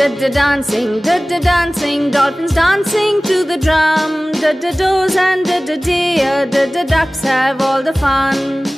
Da da dancing, da da dancing, dolphins dancing to the drum. Da da does and da da deer, da da ducks have all the fun.